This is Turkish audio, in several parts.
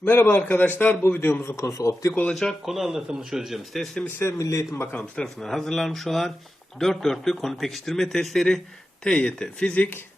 Merhaba arkadaşlar, bu videomuzun konusu optik olacak. Konu anlatımını çözeceğimiz testim ise Milli Eğitim Bakanlığı tarafından hazırlanmış olan 4 dörtlü konu pekiştirme testleri TYT Fizik,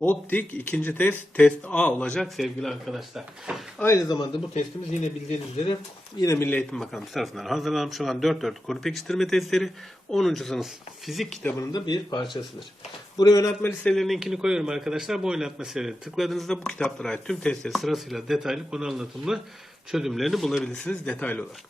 Optik ikinci test, test A olacak sevgili arkadaşlar. Aynı zamanda bu testimiz yine bildiğiniz üzere yine Milli Eğitim Bakanlığı tarafından hazırlanmış olan 4 dörtlü konu pekiştirme testleri 10. sınıf fizik kitabının da bir parçasıdır. Buraya oynatma listelerinin linkini koyuyorum arkadaşlar. Bu oynatma listelerine tıkladığınızda bu kitaplara ait tüm testleri sırasıyla detaylı konu anlatımlı çözümlerini bulabilirsiniz detaylı olarak.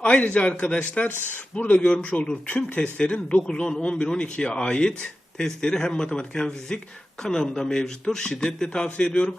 Ayrıca arkadaşlar burada görmüş olduğunuz tüm testlerin 9, 10, 11, 12'ye ait testleri hem matematik hem fizik kanalımda mevcuttur. Şiddetle tavsiye ediyorum.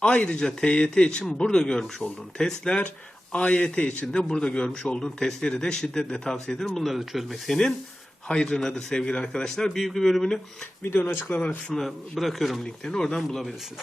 Ayrıca TYT için burada görmüş olduğum testler, AYT için de burada görmüş olduğum testleri de şiddetle tavsiye ederim. Bunları da çözmek senin hayrınadır sevgili arkadaşlar. Bilgi bölümünü videonun açıklama kısmına bırakıyorum linklerini. Oradan bulabilirsiniz.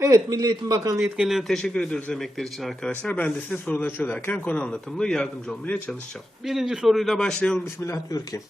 Evet Milli Eğitim Bakanlığı yetkililerine teşekkür ediyoruz emekleri için arkadaşlar. Ben de size soruları çözerken konu anlatımlı yardımcı olmaya çalışacağım. Birinci soruyla başlayalım. Bismillah diyor ki.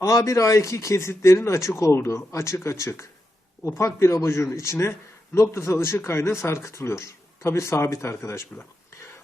A1 A2 kesitlerin açık olduğu, açık açık, opak bir abajurun içine noktasal ışık kaynağı sarkıtılıyor. Tabi sabit arkadaş bu da.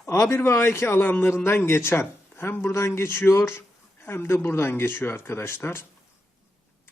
A1 ve A2 alanlarından geçen, hem buradan geçiyor hem de buradan geçiyor arkadaşlar.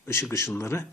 Işık ışınları.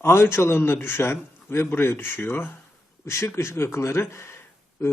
A3 alanına düşen ve buraya düşüyor. Işık ışık akıları, e,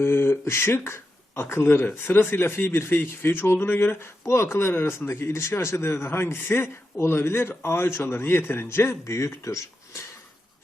ışık akıları sırasıyla fi 1, fi 2, fi 3 olduğuna göre bu akılar arasındaki ilişki aşağıdakilerden hangisi olabilir? A3 alanı yeterince büyüktür.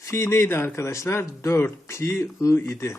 Fi neydi arkadaşlar? 4 pi i idi.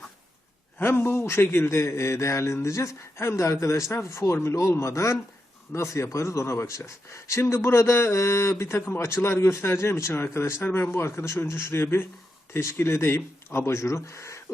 Hem bu şekilde e, değerlendireceğiz hem de arkadaşlar formül olmadan nasıl yaparız ona bakacağız. Şimdi burada e, bir takım açılar göstereceğim için arkadaşlar ben bu arkadaşı önce şuraya bir teşkil edeyim abajuru.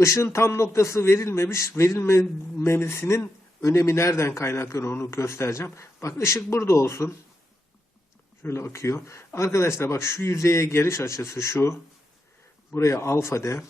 Işın tam noktası verilmemiş, verilmemesinin önemi nereden kaynaklanıyor onu göstereceğim. Bak ışık burada olsun. Şöyle akıyor. Arkadaşlar bak şu yüzeye geliş açısı şu. Buraya alfa de.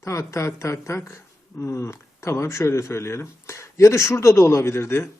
Tak tak tak tak. Hmm, tamam şöyle söyleyelim. Ya da şurada da olabilirdi.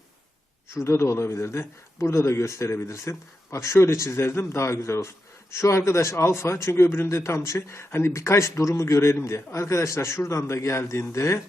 Şurada da olabilirdi. Burada da gösterebilirsin. Bak şöyle çizerdim daha güzel olsun. Şu arkadaş alfa çünkü öbüründe tam şey. Hani birkaç durumu görelim diye. Arkadaşlar şuradan da geldiğinde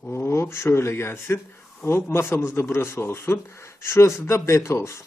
hop şöyle gelsin. Hop masamız da burası olsun. Şurası da beta olsun.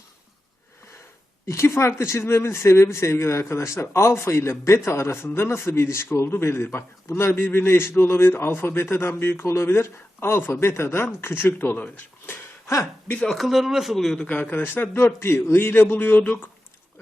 İki farklı çizmemin sebebi sevgili arkadaşlar alfa ile beta arasında nasıl bir ilişki olduğu bellidir. Bak bunlar birbirine eşit olabilir. Alfa betadan büyük olabilir. Alfa betadan küçük de olabilir. Ha biz akılları nasıl buluyorduk arkadaşlar? 4 pi i ile buluyorduk.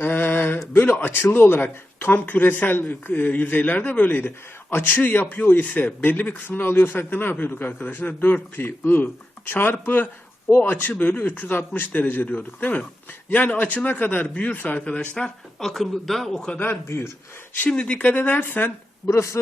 Ee, böyle açılı olarak tam küresel e, yüzeylerde böyleydi. Açı yapıyor ise belli bir kısmını alıyorsak da ne yapıyorduk arkadaşlar? 4 pi i çarpı o açı bölü 360 derece diyorduk değil mi? Yani açı ne kadar büyürse arkadaşlar akım da o kadar büyür. Şimdi dikkat edersen burası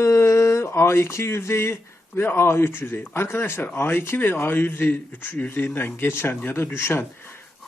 A2 yüzeyi ve A3 yüzeyi. Arkadaşlar A2 ve A3 yüzeyinden geçen ya da düşen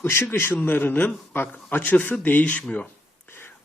ışık ışınlarının bak açısı değişmiyor.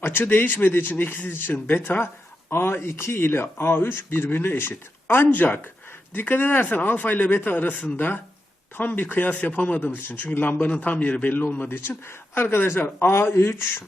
Açı değişmediği için ikisi için beta A2 ile A3 birbirine eşit. Ancak dikkat edersen alfa ile beta arasında tam bir kıyas yapamadığımız için çünkü lambanın tam yeri belli olmadığı için arkadaşlar A3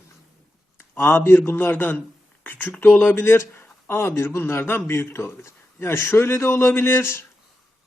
A1 bunlardan küçük de olabilir. A1 bunlardan büyük de olabilir. Yani şöyle de olabilir.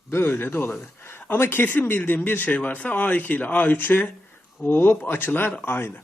Böyle de olabilir. Ama kesin bildiğim bir şey varsa A2 ile A3'e hop açılar aynı.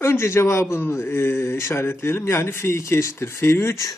Önce cevabını e, işaretleyelim. Yani fi 2 eşittir fi 3.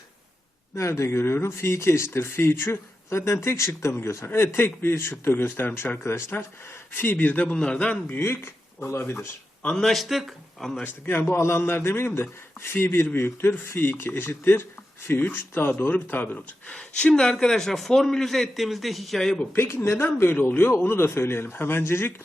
Nerede görüyorum? Fi 2 eşittir fi 3'ü zaten tek şıkta mı göster? Evet tek bir şıkta göstermiş arkadaşlar. Fi 1 de bunlardan büyük olabilir. Anlaştık? Anlaştık. Yani bu alanlar demeyelim de fi 1 büyüktür, fi 2 eşittir, fi 3 daha doğru bir tabir olacak. Şimdi arkadaşlar formülize ettiğimizde hikaye bu. Peki neden böyle oluyor? Onu da söyleyelim hemencecik.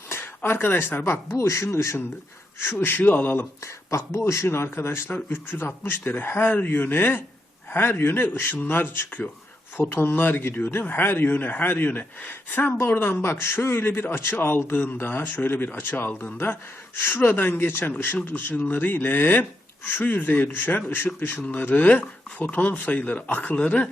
Arkadaşlar bak bu ışın ışın şu ışığı alalım. Bak bu ışığın arkadaşlar 360 derece her yöne her yöne ışınlar çıkıyor. Fotonlar gidiyor değil mi? Her yöne, her yöne. Sen buradan bak şöyle bir açı aldığında, şöyle bir açı aldığında şuradan geçen ışın ışınları ile şu yüzeye düşen ışık ışınları, foton sayıları, akıları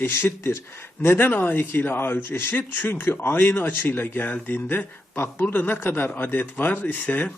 eşittir. Neden A2 ile A3 eşit? Çünkü aynı açıyla geldiğinde bak burada ne kadar adet var ise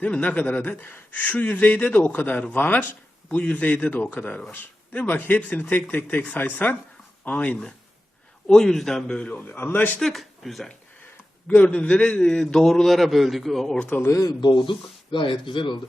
değil mi? Ne kadar adet? Şu yüzeyde de o kadar var. Bu yüzeyde de o kadar var. Değil mi? Bak hepsini tek tek tek saysan aynı. O yüzden böyle oluyor. Anlaştık? Güzel. Gördüğünüz üzere e, doğrulara böldük ortalığı, boğduk. Gayet güzel oldu.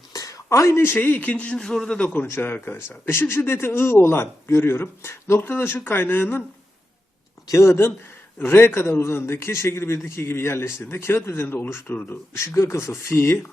Aynı şeyi ikinci soruda da konuşacağız arkadaşlar. Işık şiddeti I olan görüyorum. Noktada ışık kaynağının kağıdın R kadar uzanındaki şekil 1'deki gibi yerleştiğinde kağıt üzerinde oluşturduğu ışık akısı fi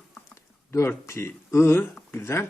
4 pi I güzel.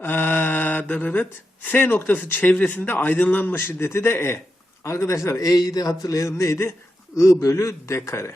Ee. S noktası çevresinde aydınlanma şiddeti de E. Arkadaşlar E'yi de hatırlayalım neydi? I bölü D kare.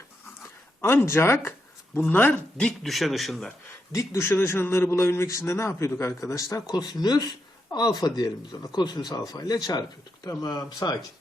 Ancak bunlar dik düşen ışınlar. Dik düşen ışınları bulabilmek için de ne yapıyorduk arkadaşlar? Kosinüs alfa diyelim biz ona. Kosinüs alfa ile çarpıyorduk. Tamam sakin.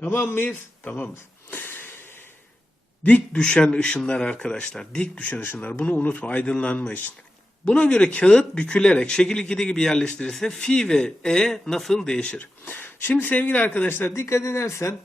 Tamam mıyız? Tamamız. Dik düşen ışınlar arkadaşlar. Dik düşen ışınlar. Bunu unutma aydınlanma için. Buna göre kağıt bükülerek şekil 2'de gibi yerleştirirse fi ve e nasıl değişir? Şimdi sevgili arkadaşlar dikkat edersen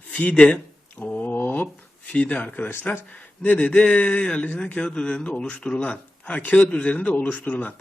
fi'de hop fi'de arkadaşlar ne dedi? Yerleştirilen kağıt üzerinde oluşturulan. Ha kağıt üzerinde oluşturulan.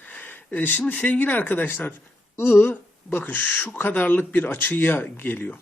E, şimdi sevgili arkadaşlar I bakın şu kadarlık bir açıya geliyor.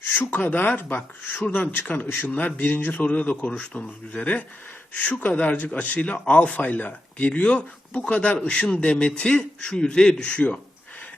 Şu kadar bak şuradan çıkan ışınlar birinci soruda da konuştuğumuz üzere şu kadarcık açıyla alfa ile geliyor. Bu kadar ışın demeti şu yüzeye düşüyor.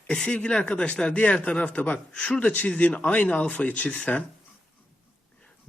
E sevgili arkadaşlar diğer tarafta bak şurada çizdiğin aynı alfayı çizsen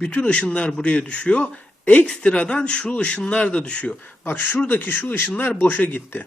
bütün ışınlar buraya düşüyor. Ekstradan şu ışınlar da düşüyor. Bak şuradaki şu ışınlar boşa gitti.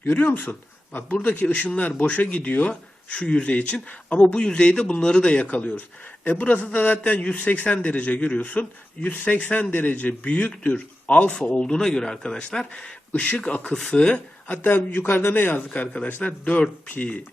Görüyor musun? Bak buradaki ışınlar boşa gidiyor şu yüzey için ama bu yüzeyde bunları da yakalıyoruz. E burası da zaten 180 derece görüyorsun. 180 derece büyüktür alfa olduğuna göre arkadaşlar ışık akısı hatta yukarıda ne yazdık arkadaşlar? 4 pi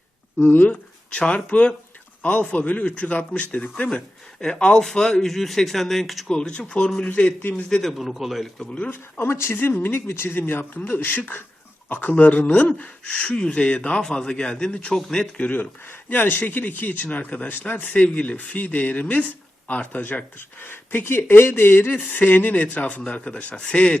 I çarpı alfa bölü 360 dedik değil mi? E, alfa 180'den küçük olduğu için formülize ettiğimizde de bunu kolaylıkla buluyoruz. Ama çizim minik bir çizim yaptığımda ışık akılarının şu yüzeye daha fazla geldiğini çok net görüyorum. Yani şekil 2 için arkadaşlar sevgili fi değerimiz artacaktır. Peki E değeri S'nin etrafında arkadaşlar. S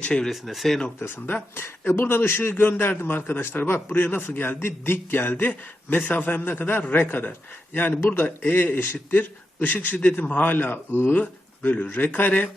çevresinde, S noktasında. E buradan ışığı gönderdim arkadaşlar. Bak buraya nasıl geldi? Dik geldi. Mesafem ne kadar? R kadar. Yani burada E eşittir. Işık şiddetim hala I bölü R kare.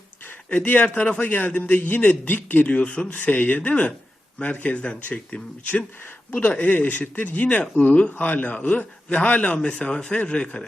E diğer tarafa geldiğimde yine dik geliyorsun S'ye değil mi? Merkezden çektiğim için. Bu da E eşittir. Yine I hala I ve hala mesafe R kare.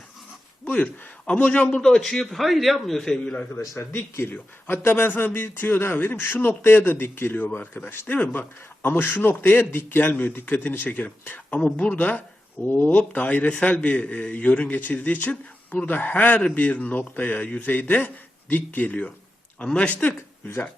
Buyur. Ama hocam burada açıyı hayır yapmıyor sevgili arkadaşlar. Dik geliyor. Hatta ben sana bir tüyo daha vereyim. Şu noktaya da dik geliyor bu arkadaş. Değil mi? Bak. Ama şu noktaya dik gelmiyor. Dikkatini çekerim. Ama burada hop dairesel bir e, yörünge çizdiği için burada her bir noktaya yüzeyde dik geliyor. Anlaştık? Güzel.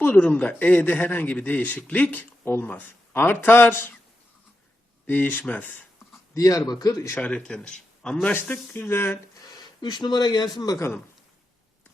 Bu durumda E'de herhangi bir değişiklik olmaz. Artar, değişmez. Diyarbakır işaretlenir. Anlaştık? Güzel. 3 numara gelsin bakalım.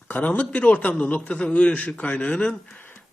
Karanlık bir ortamda noktasal ışık kaynağının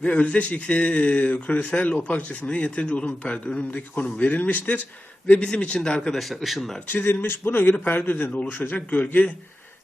ve özdeş X e, küresel opak cisminin yeterince uzun bir perde önündeki konum verilmiştir. Ve bizim için de arkadaşlar ışınlar çizilmiş. Buna göre perde üzerinde oluşacak gölge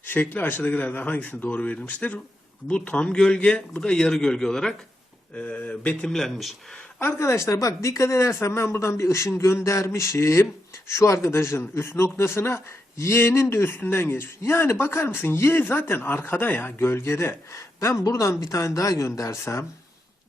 şekli aşağıdakilerden hangisine doğru verilmiştir? Bu tam gölge, bu da yarı gölge olarak e, betimlenmiş. Arkadaşlar bak dikkat edersen ben buradan bir ışın göndermişim. Şu arkadaşın üst noktasına Y'nin de üstünden geçmiş. Yani bakar mısın Y zaten arkada ya gölgede. Ben buradan bir tane daha göndersem.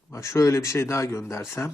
Bak şöyle bir şey daha göndersem.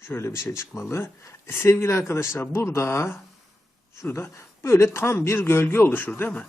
Şöyle bir şey çıkmalı. E, sevgili arkadaşlar burada şurada böyle tam bir gölge oluşur değil mi?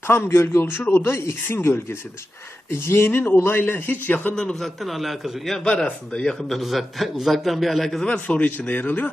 Tam gölge oluşur. O da X'in gölgesidir. E, Y'nin olayla hiç yakından uzaktan alakası yok. Yani var aslında yakından uzaktan. Uzaktan bir alakası var. Soru içinde yer alıyor.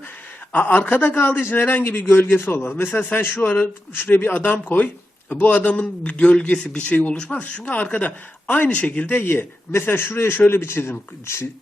Arkada kaldığı için herhangi bir gölgesi olmaz. Mesela sen şu ara şuraya bir adam koy. Bu adamın bir gölgesi bir şey oluşmaz. Çünkü arkada aynı şekilde Y. Mesela şuraya şöyle bir çizim çi-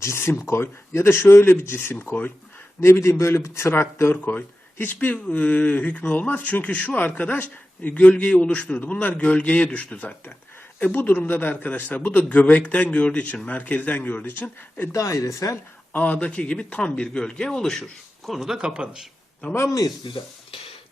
cisim koy ya da şöyle bir cisim koy. Ne bileyim böyle bir traktör koy. Hiçbir e, hükmü olmaz. Çünkü şu arkadaş gölgeyi oluşturdu. Bunlar gölgeye düştü zaten. E bu durumda da arkadaşlar bu da göbekten gördüğü için, merkezden gördüğü için e, dairesel A'daki gibi tam bir gölge oluşur. Konu da kapanır. Tamam mıyız? Güzel.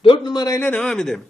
4 numarayla devam edelim.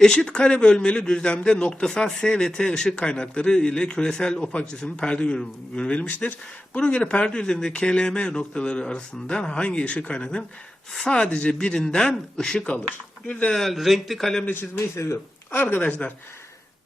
Eşit kare bölmeli düzlemde noktasal S ve T ışık kaynakları ile küresel opak cismin perde verilmiştir. Buna göre perde üzerinde KLM noktaları arasından hangi ışık kaynaklarının sadece birinden ışık alır? Güzel. Renkli kalemle çizmeyi seviyorum. Arkadaşlar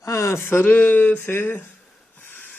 ha, sarı S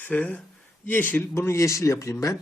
S yeşil. Bunu yeşil yapayım ben.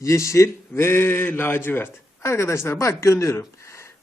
Yeşil ve lacivert. Arkadaşlar bak gönderiyorum.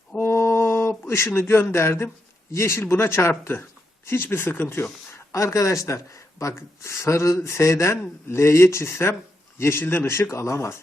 Hop ışını gönderdim. Yeşil buna çarptı. Hiçbir sıkıntı yok. Arkadaşlar bak sarı S'den L'ye çizsem yeşilden ışık alamaz.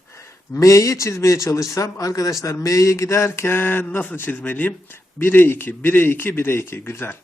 M'ye çizmeye çalışsam arkadaşlar M'ye giderken nasıl çizmeliyim? 1'e 2, 1'e 2, 1'e 2. Güzel.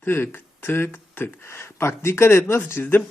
Tık tık tık. Bak dikkat et nasıl çizdim?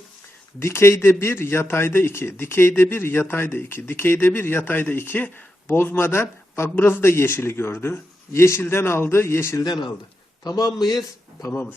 Dikeyde 1, yatayda 2. Dikeyde 1, yatayda 2. Dikeyde 1, yatayda 2. Bozmadan bak burası da yeşili gördü. Yeşilden aldı, yeşilden aldı. Tamam mıyız? Tamamız.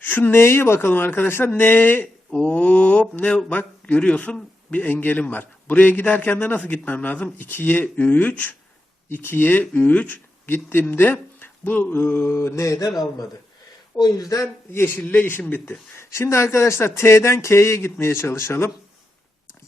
Şu N'ye bakalım arkadaşlar. N hop ne bak görüyorsun bir engelim var. Buraya giderken de nasıl gitmem lazım? 2'ye 3 2'ye 3 gittiğimde bu e, N'den almadı. O yüzden yeşille işim bitti. Şimdi arkadaşlar T'den K'ye gitmeye çalışalım.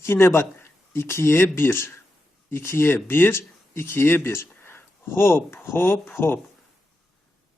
Yine bak 2'ye 1 2'ye 1 2'ye 1 hop hop hop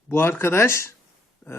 bu arkadaş e,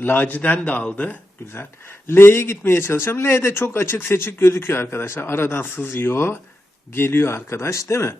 laciden de aldı. Güzel. L'ye gitmeye çalışalım. L'de çok açık seçik gözüküyor arkadaşlar. Aradan sızıyor. Geliyor arkadaş değil mi?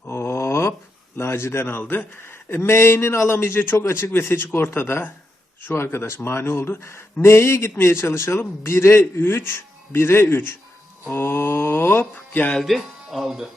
Hop. Laciden aldı. E, M'nin alamayacağı çok açık ve seçik ortada. Şu arkadaş mani oldu. N'ye gitmeye çalışalım. 1'e 3. 1'e 3. Hop. Geldi. Aldı.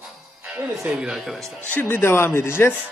Öyle sevgili arkadaşlar. Şimdi devam edeceğiz.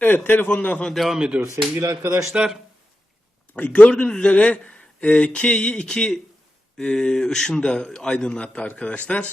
Evet telefondan sonra devam ediyoruz sevgili arkadaşlar. E, Gördüğünüz üzere e, K'yi iki e, ışında aydınlattı arkadaşlar.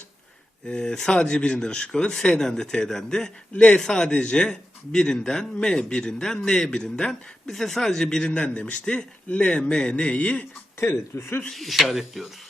E, sadece birinden ışık alır. S'den de T'den de. L sadece birinden, M birinden, N birinden. Bize sadece birinden demişti. L, M, N'yi tereddütsüz işaretliyoruz.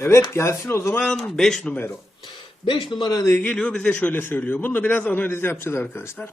Evet gelsin o zaman 5 numara. 5 numarada geliyor bize şöyle söylüyor. Bunu da biraz analiz yapacağız arkadaşlar.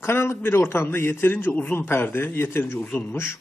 Karanlık bir ortamda yeterince uzun perde, yeterince uzunmuş.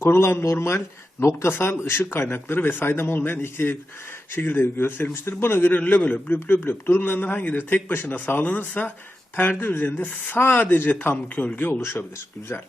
Konulan normal noktasal ışık kaynakları ve saydam olmayan iki şekilde gösterilmiştir. Buna göre löbölöp löp löp löp durumlarından hangileri tek başına sağlanırsa perde üzerinde sadece tam gölge oluşabilir. Güzel.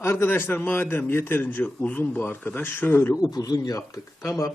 Arkadaşlar madem yeterince uzun bu arkadaş şöyle upuzun yaptık. Tamam.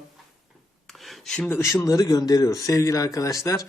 Şimdi ışınları gönderiyoruz. Sevgili arkadaşlar,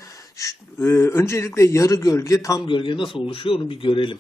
e, öncelikle yarı gölge, tam gölge nasıl oluşuyor onu bir görelim.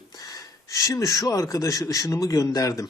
Şimdi şu arkadaşı ışınımı gönderdim.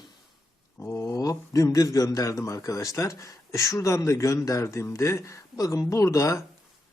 Hop, dümdüz gönderdim arkadaşlar. E şuradan da gönderdiğimde bakın burada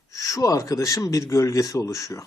şu arkadaşın bir gölgesi oluşuyor.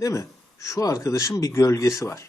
Değil mi? Şu arkadaşın bir gölgesi var.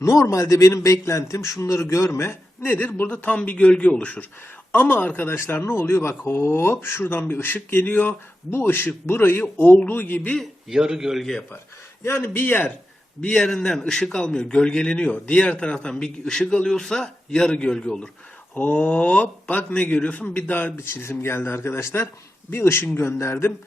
Normalde benim beklentim şunları görme. Nedir? Burada tam bir gölge oluşur. Ama arkadaşlar ne oluyor? Bak hop şuradan bir ışık geliyor. Bu ışık burayı olduğu gibi yarı gölge yapar. Yani bir yer bir yerinden ışık almıyor, gölgeleniyor. Diğer taraftan bir ışık alıyorsa yarı gölge olur. Hop bak ne görüyorsun? Bir daha bir çizim geldi arkadaşlar. Bir ışın gönderdim.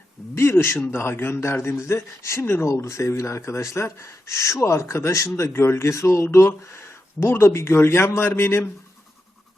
Bir ışın daha gönderdiğimizde şimdi ne oldu sevgili arkadaşlar? Şu arkadaşın da gölgesi oldu. Burada bir gölgem var benim.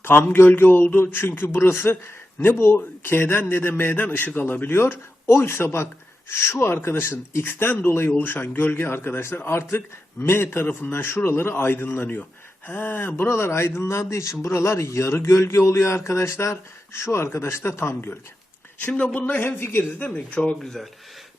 Tam gölge oldu. Çünkü burası ne bu K'den ne de M'den ışık alabiliyor. Oysa bak şu arkadaşın X'ten dolayı oluşan gölge arkadaşlar artık M tarafından şuraları aydınlanıyor. He, buralar aydınlandığı için buralar yarı gölge oluyor arkadaşlar. Şu arkadaş da tam gölge. Şimdi bunda hemfikiriz değil mi? Çok güzel.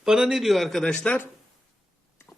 Bana ne diyor arkadaşlar?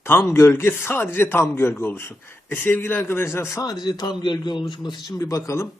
Tam gölge sadece tam gölge oluşsun. E sevgili arkadaşlar sadece tam gölge oluşması için bir bakalım.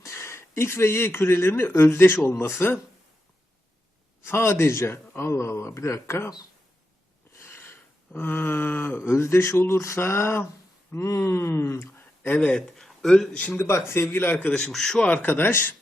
X ve Y kürelerinin özdeş olması sadece Allah Allah bir dakika Ee, özdeş olursa hmm, evet Ö- şimdi bak sevgili arkadaşım şu arkadaş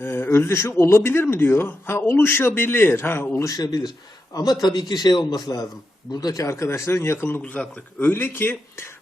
ee, özdeşi olabilir mi diyor. Ha oluşabilir. Ha oluşabilir. Ama tabii ki şey olması lazım. Buradaki arkadaşların yakınlık uzaklık. Öyle ki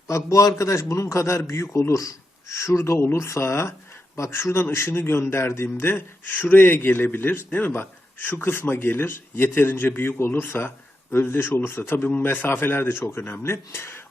bak bu arkadaş bunun kadar büyük olur. Şurada olursa bak şuradan ışını gönderdiğimde şuraya gelebilir. Değil mi? Bak şu kısma gelir. Yeterince büyük olursa özdeş olursa tabii bu mesafeler de çok önemli.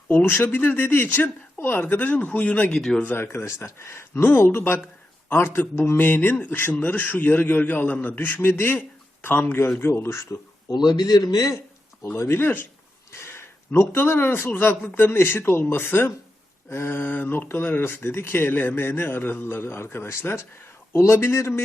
Oluşabilir dediği için o arkadaşın huyuna gidiyoruz arkadaşlar. Ne oldu? Bak artık bu M'nin ışınları şu yarı gölge alanına düşmedi. Tam gölge oluştu. Olabilir mi? Olabilir. Noktalar arası uzaklıkların eşit olması e, noktalar arası dedi K, L, M, N araları arkadaşlar. Olabilir mi?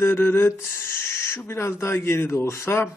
Dırırıt. Şu biraz daha geride olsa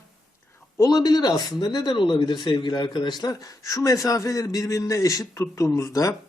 olabilir aslında. Neden olabilir sevgili arkadaşlar? Şu mesafeleri birbirine eşit tuttuğumuzda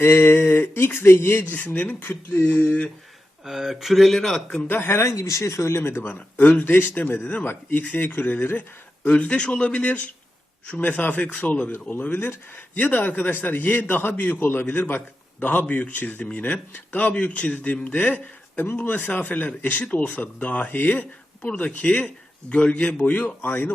e, X ve Y cisimlerinin kütle, e, küreleri hakkında herhangi bir şey söylemedi bana. Özdeş demedi değil mi? Bak X, Y küreleri özdeş olabilir. Şu mesafe kısa olabilir. Olabilir. Ya da arkadaşlar Y daha büyük olabilir. Bak daha büyük çizdim yine. Daha büyük çizdiğimde e, bu mesafeler eşit olsa dahi buradaki gölge boyu aynı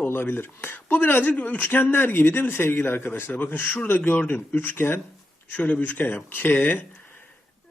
olabilir. Bu birazcık üçgenler gibi değil mi sevgili arkadaşlar? Bakın şurada gördüğün üçgen şöyle bir üçgen yap. K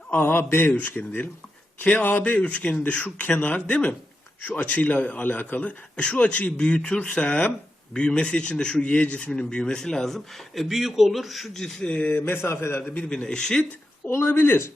A B üçgeni diyelim. K A B üçgeninde şu kenar değil mi? Şu açıyla alakalı. E, şu açıyı büyütürsem büyümesi için de şu y cisminin büyümesi lazım. E, büyük olur. Şu cis, e, mesafelerde birbirine eşit olabilir.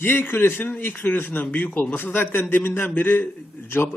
Y küresinin X küresinden büyük olması zaten deminden beri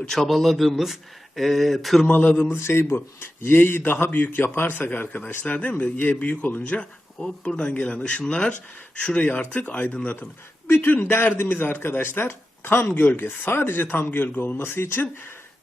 çabaladığımız, e, tırmaladığımız şey bu. Y'yi daha büyük yaparsak arkadaşlar değil mi? Y büyük olunca o buradan gelen ışınlar şurayı artık aydınlatamıyor. Bütün derdimiz arkadaşlar tam gölge. Sadece tam gölge olması için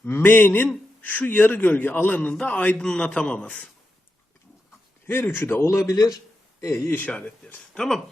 M'nin şu yarı gölge alanında aydınlatamaması. Her üçü de olabilir. E'yi işaretleriz. Tamam.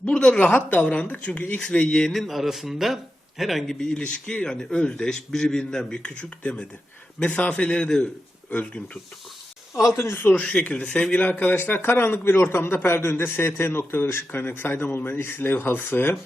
Burada rahat davrandık çünkü X ve Y'nin arasında herhangi bir ilişki yani özdeş, birbirinden bir küçük demedi. Mesafeleri de özgün tuttuk. Altıncı soru şu şekilde. Sevgili arkadaşlar, karanlık bir ortamda perde önünde ST noktaları ışık kaynak saydam olmayan X levhası,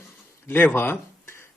levha,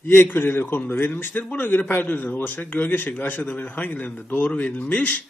Y küreleri konumunda verilmiştir. Buna göre perde üzerine ulaşarak gölge şekli aşağıda verilen hangilerinde doğru verilmiş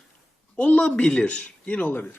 olabilir. Yine olabilir.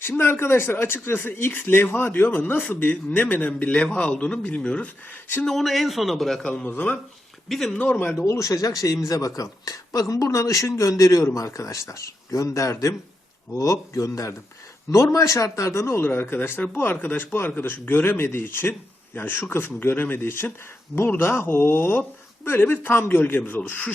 Şimdi arkadaşlar açıkçası X levha diyor ama nasıl bir ne menen bir levha olduğunu bilmiyoruz. Şimdi onu en sona bırakalım o zaman. Bizim normalde oluşacak şeyimize bakalım. Bakın buradan ışın gönderiyorum arkadaşlar. Gönderdim. Hop gönderdim. Normal şartlarda ne olur arkadaşlar? Bu arkadaş bu arkadaşı göremediği için yani şu kısmı göremediği için burada hop böyle bir tam gölgemiz olur. Şu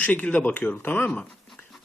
şekilde bakıyorum tamam mı?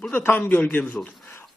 Burada tam gölgemiz olur.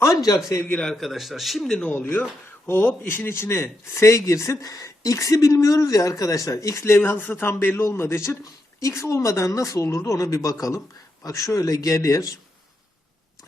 Ancak sevgili arkadaşlar şimdi ne oluyor? Hop işin içine S girsin. X'i bilmiyoruz ya arkadaşlar. X levhası tam belli olmadığı için X olmadan nasıl olurdu ona bir bakalım. Bak şöyle gelir.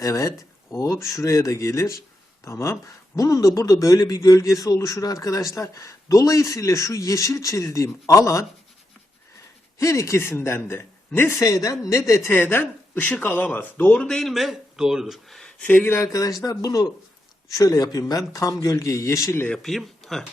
Evet. Hop şuraya da gelir. Tamam. Bunun da burada böyle bir gölgesi oluşur arkadaşlar. Dolayısıyla şu yeşil çizdiğim alan her ikisinden de ne S'den ne de T'den ışık alamaz. Doğru değil mi? Doğrudur. Sevgili arkadaşlar bunu şöyle yapayım ben. Tam gölgeyi yeşille yapayım. Heh.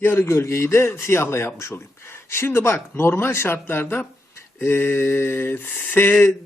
Yarı gölgeyi de siyahla yapmış olayım. Şimdi bak normal şartlarda eee, S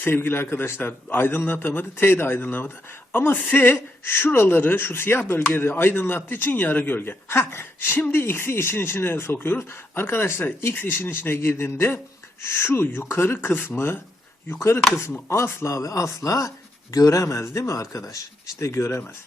sevgili arkadaşlar aydınlatamadı. T de aydınlamadı. Ama S şuraları şu siyah bölgeleri aydınlattığı için yarı gölge. Ha, şimdi X'i işin içine sokuyoruz. Arkadaşlar X işin içine girdiğinde şu yukarı kısmı yukarı kısmı asla ve asla göremez değil mi arkadaş? İşte göremez.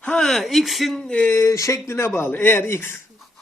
Ha X'in e, şekline bağlı. Eğer X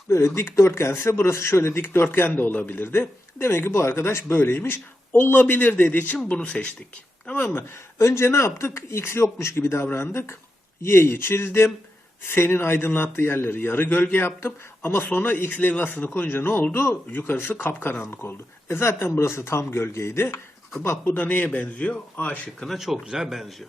böyle dikdörtgense burası şöyle dikdörtgen de olabilirdi. Demek ki bu arkadaş böyleymiş. Olabilir dediği için bunu seçtik. Tamam mı? Önce ne yaptık? X yokmuş gibi davrandık. Y'yi çizdim. S'nin aydınlattığı yerleri yarı gölge yaptım. Ama sonra X levhasını koyunca ne oldu? Yukarısı kapkaranlık oldu. E zaten burası tam gölgeydi. E bak bu da neye benziyor? A şıkkına çok güzel benziyor.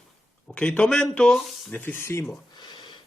Okey tomento. Nefissimo.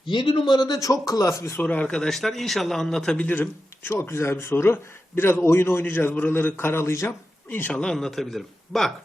7 numarada çok klas bir soru arkadaşlar. İnşallah anlatabilirim. Çok güzel bir soru. Biraz oyun oynayacağız. Buraları karalayacağım. İnşallah anlatabilirim. Bak.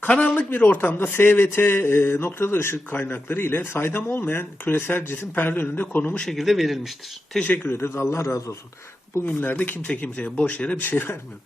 Karanlık bir ortamda S ve T e, noktalı ışık kaynakları ile saydam olmayan küresel cisim perde önünde konumu şekilde verilmiştir. Teşekkür ederiz. Allah razı olsun. Bugünlerde kimse kimseye boş yere bir şey vermiyor.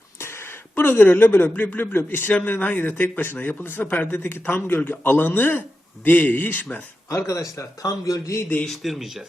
Buna göre löp löp löp löp löp işlemlerin hangileri tek başına yapılırsa perdedeki tam gölge alanı değişmez. Arkadaşlar tam gölgeyi değiştirmeyeceğiz.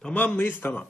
Tamam mıyız? Tamam.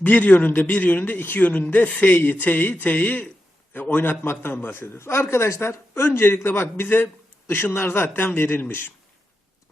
Bir yönünde, bir yönünde, iki yönünde S'yi, T'yi, T'yi e, oynatmaktan bahsediyoruz. Arkadaşlar öncelikle bak bize ışınlar zaten verilmiş.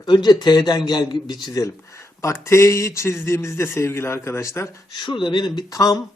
Önce T'den gel bir çizelim. Bak T'yi çizdiğimizde sevgili arkadaşlar şurada benim bir tam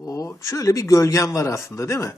o şöyle bir gölgem var aslında değil mi?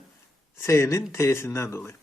S'nin T'sinden dolayı.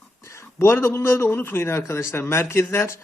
Bu arada bunları da unutmayın arkadaşlar. Merkezler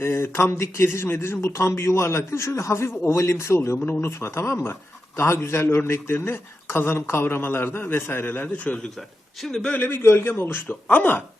e, tam dik kesişmediği için bu tam bir yuvarlak değil. Şöyle hafif ovalimsi oluyor. Bunu unutma tamam mı? Daha güzel örneklerini kazanım kavramalarda vesairelerde çözdük zaten. Şimdi böyle bir gölgem oluştu. Ama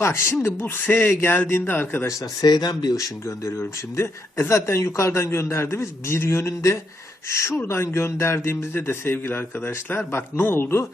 Bak şimdi bu S geldiğinde arkadaşlar S'den bir ışın gönderiyorum şimdi. E zaten yukarıdan gönderdiğimiz bir yönünde şuradan gönderdiğimizde de sevgili arkadaşlar bak ne oldu?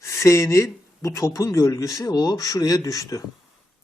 S'nin bu topun gölgesi hop şuraya düştü.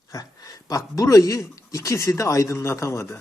Heh. Bak burayı ikisi de aydınlatamadı.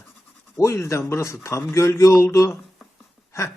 O yüzden burası tam gölge oldu. Heh.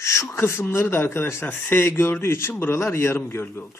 Şu kısımları da arkadaşlar S gördüğü için buralar yarım gölge oldu.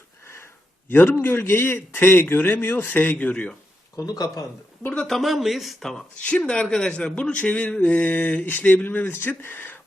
Yarım gölgeyi T göremiyor, S görüyor. Konu kapandı. Burada tamam mıyız? Tamam. Şimdi arkadaşlar bunu çevir e, işleyebilmemiz için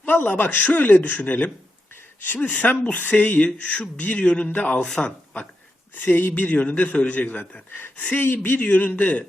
valla bak şöyle düşünelim. Şimdi sen bu S'yi şu bir yönünde alsan, bak S'yi bir yönünde söyleyecek zaten. S'yi bir yönünde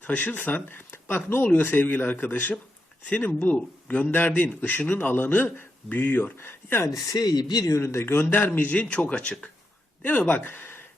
taşırsan, bak ne oluyor sevgili arkadaşım? Senin bu gönderdiğin ışının alanı büyüyor. Yani S'yi bir yönünde göndermeyeceğin çok açık. Değil mi? Bak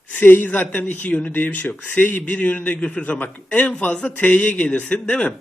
S'yi zaten iki yönü diye bir şey yok. S'yi bir yönünde götürürsen bak en fazla T'ye gelirsin değil mi?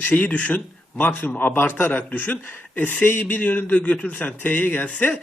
Şeyi düşün. Maksimum abartarak düşün. E, S'yi bir yönünde götürürsen T'ye gelse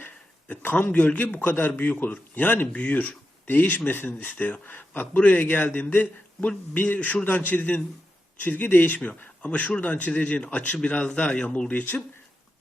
e, tam gölge bu kadar büyük olur. Yani büyür. Değişmesini istiyor. Bak buraya geldiğinde bu bir şuradan çizdiğin çizgi değişmiyor. Ama şuradan çizeceğin açı biraz daha yamulduğu için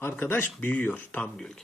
arkadaş büyüyor tam gölge.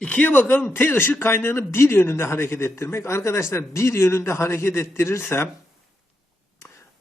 İkiye bakalım. T ışık kaynağını bir yönünde hareket ettirmek. Arkadaşlar bir yönünde hareket ettirirsem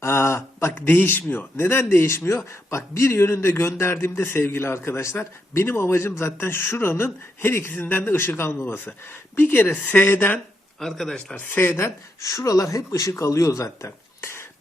aa, bak değişmiyor. Neden değişmiyor? Bak bir yönünde gönderdiğimde sevgili arkadaşlar benim amacım zaten şuranın her ikisinden de ışık almaması. Bir kere S'den arkadaşlar S'den şuralar hep ışık alıyor zaten.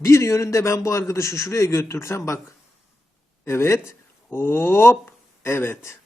Bir yönünde ben bu arkadaşı şuraya götürsem bak. Evet. Hop. Evet.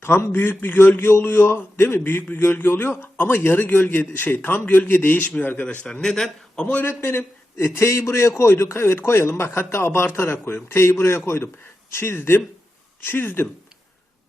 Tam büyük bir gölge oluyor. Değil mi? Büyük bir gölge oluyor. Ama yarı gölge şey tam gölge değişmiyor arkadaşlar. Neden? Ama öğretmenim e, T'yi buraya koyduk. Evet koyalım. Bak hatta abartarak koyuyorum. T'yi buraya koydum. Çizdim. Çizdim.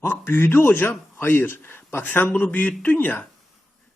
Bak büyüdü hocam. Hayır. Bak sen bunu büyüttün ya.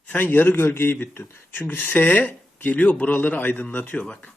Sen yarı gölgeyi büyüttün. Çünkü S geliyor buraları aydınlatıyor bak.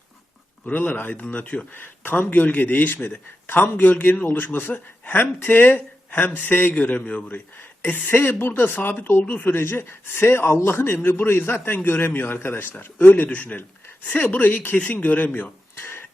Buraları aydınlatıyor. Tam gölge değişmedi. Tam gölgenin oluşması hem T hem S göremiyor burayı. E S burada sabit olduğu sürece S Allah'ın emri burayı zaten göremiyor arkadaşlar. Öyle düşünelim. S burayı kesin göremiyor.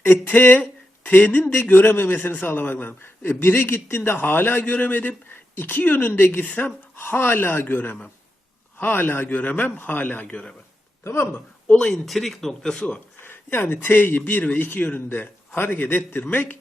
E T T'nin de görememesini sağlamak lazım. E, 1'e gittiğinde hala göremedim. İki yönünde gitsem hala göremem. Hala göremem, hala göremem. Tamam mı? Olayın trik noktası o. Yani T'yi 1 ve 2 yönünde hareket ettirmek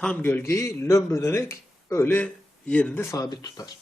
tam gölgeyi lömbürdenek öyle yerinde sabit tutar.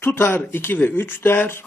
Tutar 2 ve 3 der.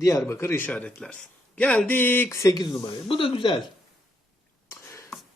Diyarbakır işaretlersin. Geldik 8 numaraya. Bu da güzel.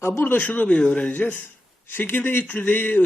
Burada şunu bir öğreneceğiz. Şekilde iç yüzeyi,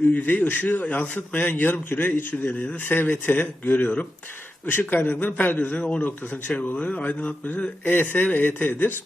yüzeyi ışığı yansıtmayan yarım küre iç yüzeyinde S ve T görüyorum. Işık kaynaklarının perde üzerinde O noktasının çevre olarak aydınlatması ES ve ET'dir.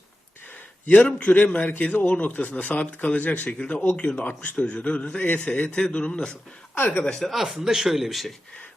Yarım küre merkezi O noktasında sabit kalacak şekilde ok yönünde 60 derece döndüğünde ES, ET durumu nasıl? Arkadaşlar aslında şöyle bir şey.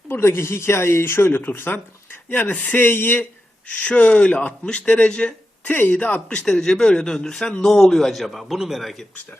Buradaki hikayeyi şöyle tutsan yani S'yi şöyle 60 derece T'yi de 60 derece böyle döndürsen ne oluyor acaba? Bunu merak etmişler.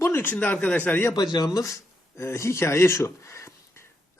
Bunun için de arkadaşlar yapacağımız e, hikaye şu.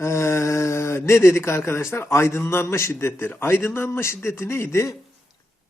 Ee, ne dedik arkadaşlar? Aydınlanma şiddetleri. Aydınlanma şiddeti neydi?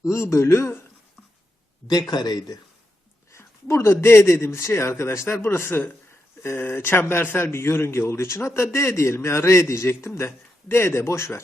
I bölü D kareydi. Burada D dediğimiz şey arkadaşlar burası e, çembersel bir yörünge olduğu için hatta D diyelim ya R diyecektim de D de boş ver.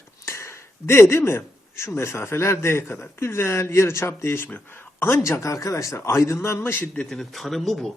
D değil mi? Şu mesafeler D'ye kadar. Güzel yarı çap değişmiyor. Ancak arkadaşlar aydınlanma şiddetinin tanımı bu.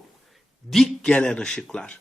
Dik gelen ışıklar.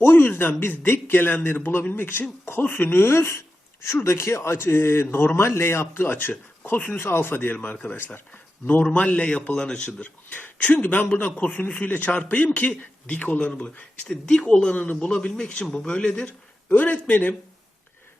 O yüzden biz dik gelenleri bulabilmek için kosinüs şuradaki e, normalle yaptığı açı. Kosinüs alfa diyelim arkadaşlar. Normalle yapılan açıdır. Çünkü ben buradan kosinüsüyle çarpayım ki dik olanı bulayım. İşte dik olanını bulabilmek için bu böyledir. Öğretmenim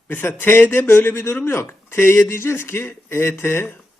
Mesela T'de böyle bir durum yok. T'ye diyeceğiz ki ET,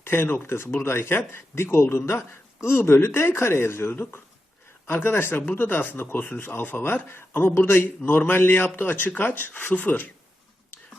T noktası buradayken dik olduğunda I bölü D kare yazıyorduk. Arkadaşlar burada da aslında kosinüs alfa var. Ama burada normalle yaptığı açı kaç? Sıfır.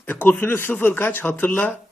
E kosinüs sıfır kaç? Hatırla.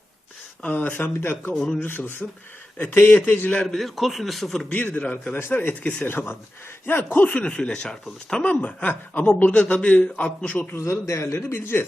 Aa, sen bir dakika 10. sınıfsın. E, TYT'ciler bilir. Kosinüs sıfır birdir arkadaşlar. Etkisi elemandır. Yani kosinüsüyle çarpılır. Tamam mı? Heh, ama burada tabii 60-30'ların değerlerini bileceğiz.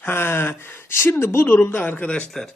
Ha, şimdi bu durumda arkadaşlar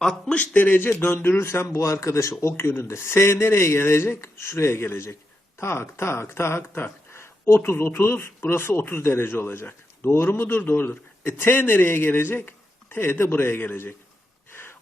60 derece döndürürsem bu arkadaşı ok yönünde. S nereye gelecek? Şuraya gelecek. Tak tak tak tak. 30 30 burası 30 derece olacak. Doğru mudur? Doğrudur. E T nereye gelecek? T de buraya gelecek.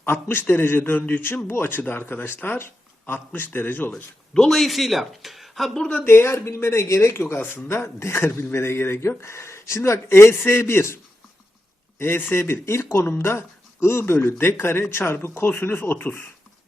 60 derece döndüğü için bu açıda arkadaşlar 60 derece olacak. Dolayısıyla ha burada değer bilmene gerek yok aslında. Değer bilmene gerek yok. Şimdi bak ES1 ES1 ilk konumda I bölü D kare çarpı kosinüs 30.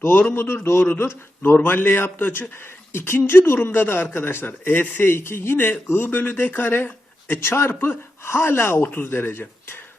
Doğru mudur? Doğrudur. Normalle yaptığı açı. İkinci durumda da arkadaşlar ES2 yine I bölü D kare e, çarpı hala 30 derece.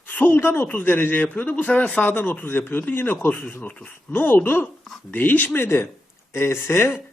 Soldan 30 derece yapıyordu. Bu sefer sağdan 30 yapıyordu. Yine kosinüsün 30. Ne oldu? Değişmedi. ES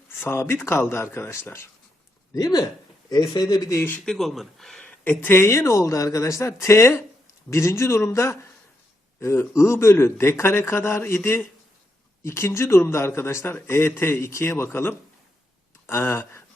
sabit kaldı arkadaşlar. Değil mi? ES'de bir değişiklik olmadı. E T'ye ne oldu arkadaşlar? T birinci durumda e, I bölü D kare kadar idi. İkinci durumda arkadaşlar ET 2'ye bakalım. Ee,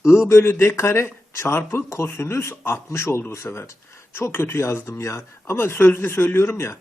I bölü D kare çarpı kosinüs 60 oldu bu sefer. Çok kötü yazdım ya. Ama sözlü söylüyorum ya.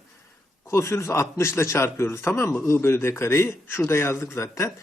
Kosinüs 60 ile çarpıyoruz tamam mı? I bölü D kareyi. Şurada yazdık zaten.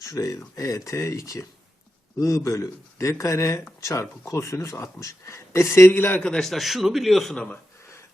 Şuraya yazdım. ET 2. I bölü D kare çarpı kosinüs 60. E sevgili arkadaşlar şunu biliyorsun ama.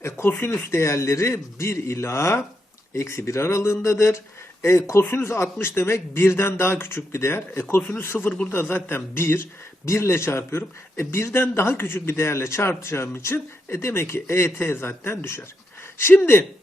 E, kosinüs değerleri 1 ila eksi 1 aralığındadır. E, kosinüs 60 demek birden daha küçük bir değer. E, kosinüs 0 burada zaten 1. 1 ile çarpıyorum. E, birden daha küçük bir değerle çarpacağım için e, demek ki ET zaten düşer. Şimdi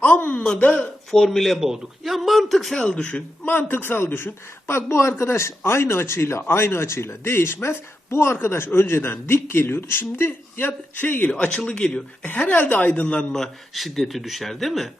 amma da formüle boğduk. Ya mantıksal düşün. Mantıksal düşün. Bak bu arkadaş aynı açıyla aynı açıyla değişmez. Bu arkadaş önceden dik geliyordu. Şimdi ya şey geliyor açılı geliyor. E, herhalde aydınlanma şiddeti düşer değil mi?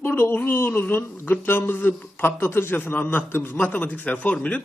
Burada uzun uzun gırtlağımızı patlatırcasına anlattığımız matematiksel formülün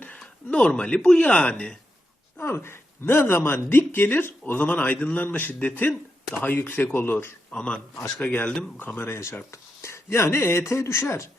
normali bu yani. Tamam? Ne zaman dik gelir o zaman aydınlanma şiddetin daha yüksek olur. Aman aşka geldim kameraya çarptım. Yani ET düşer.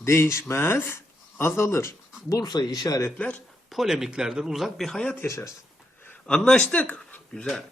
Değişmez azalır. Bursayı işaretler polemiklerden uzak bir hayat yaşarsın. Anlaştık. Güzel.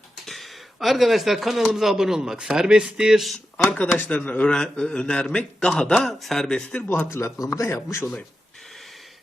Arkadaşlar kanalımıza abone olmak serbesttir. Arkadaşlarına önermek daha da serbesttir. Bu hatırlatmamı da yapmış olayım.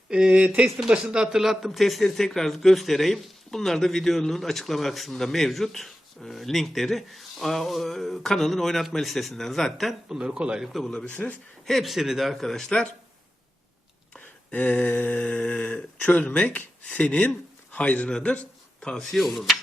Ee, testin başında hatırlattım. Testleri tekrar göstereyim. Bunlar da videonun açıklama kısmında mevcut. Ee, linkleri e, kanalın oynatma listesinden zaten bunları kolaylıkla bulabilirsiniz. Hepsini de arkadaşlar ee, çözmek senin hayrınadır. Tavsiye olunur.